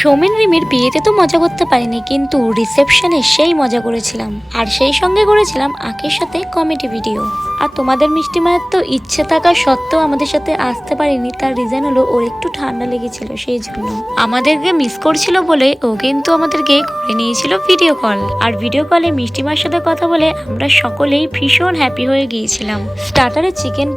সৌমেন রিমির বিয়েতে তো মজা করতে পারিনি, কিন্তু রিসেপশনে সেই মজা করেছিলাম। আর সেই সঙ্গে করেছিলাম আঁকের সাথে কমেডি ভিডিও আর তোমাদের মিষ্টি মায়ের তো ইচ্ছে থাকা সত্ত্বেও আমাদের সাথে আসতে পারিনি, তার রিজন হলো ওর একটু ঠান্ডা লেগেছিল সেই জন্য। আমাদেরকে মিস করছিল বলে ও কিন্তু আমাদেরকে করে নিয়েছিল ভিডিও কল আর ভিডিও কলে মিষ্টি মার সাথে কথা বলে আমরা সকলেই ভীষণ হ্যাপি হয়ে গিয়েছিলাম। স্টার্টারে চিকেন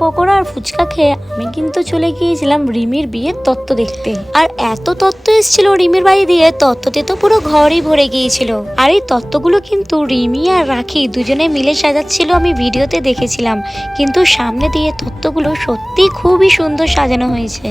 পকোড়া আর ফুচকা খেয়ে আমি কিন্তু চলে গিয়েছিলাম রিমির বিয়ের তত্ত্ব দেখতে। আর এত তত্ত্ব এসেছিল রিমির বাড়ি দিয়ে তত্ত্বতে তো পুরো ঘরই ভরে গিয়েছিল। আর এই তত্ত্বগুলো কিন্তু রিমি আর রাখি দুজনে মিলে সাজাচ্ছিল আমি ভিডিওতে দেখেছিলাম। কিন্তু সামনে দিয়ে তত্ত্বগুলো সত্যি খুবই সুন্দর সাজানো হয়েছে।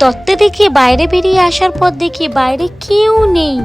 তত্ত্বে দেখি বাইরে বেরিয়ে আসার পর দেখি বাইরে কেউ নেই।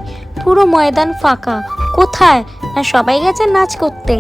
পুরো ময়দান ফাঁকা। কোথায়? না, সবাই গেছে নাচ করতে।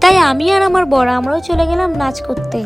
তাই আমি আর আমার বড় আমরাও চলে গেলাম নাচ করতে।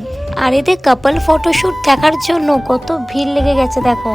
আর এদের কাপল ফটোশ্যুট দেখার জন্য কত ভিড় লেগে গেছে, দেখো।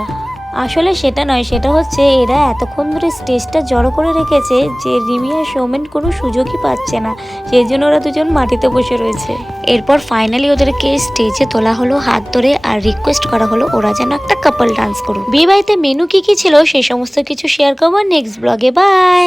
আসলে সেটা নয়, সেটা হচ্ছে এরা এতক্ষণ ধরে স্টেজটা জড়ো করে রেখেছে যে রিমি আর সৌমেন কোনো সুযোগই পাচ্ছে না। সেই জন্য ওরা দুজন মাটিতে বসে রয়েছে। এরপর ফাইনালি ওদেরকে স্টেজে তোলা হলো, হাত ধরে আর রিকোয়েস্ট করা হলো ওরা যেন একটা কাপল ডান্স করুক। বিয়ে বাড়িতে মেনু কি কি ছিল সেই সমস্ত কিছু শেয়ার করব নেক্সট ব্লগে বাই